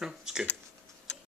No, it's good.